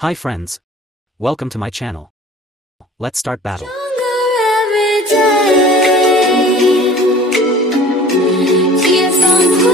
Hi friends. Welcome to my channel. Let's start battle.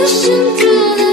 Stronger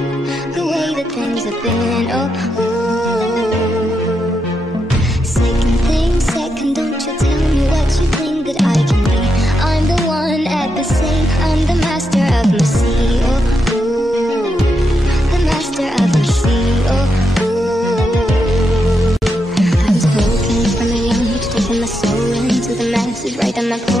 la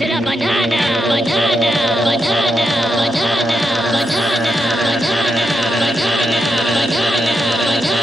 Banana, banana, banana, banana, banana, banana, banana, banana, banana, banana.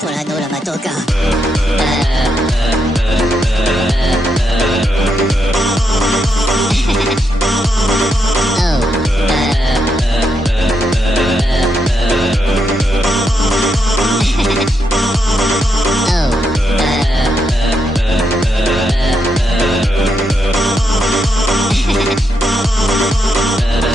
虎のラマとか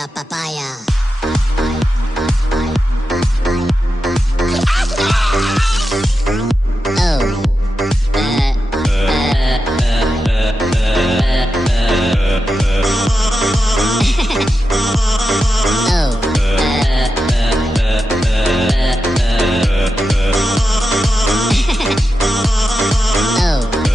la papaya. Oh. Uh, uh, uh,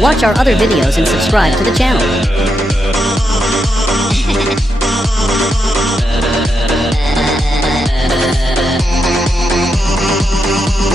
Watch our other videos and subscribe to the channel.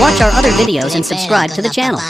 Watch our other videos and subscribe to the channel.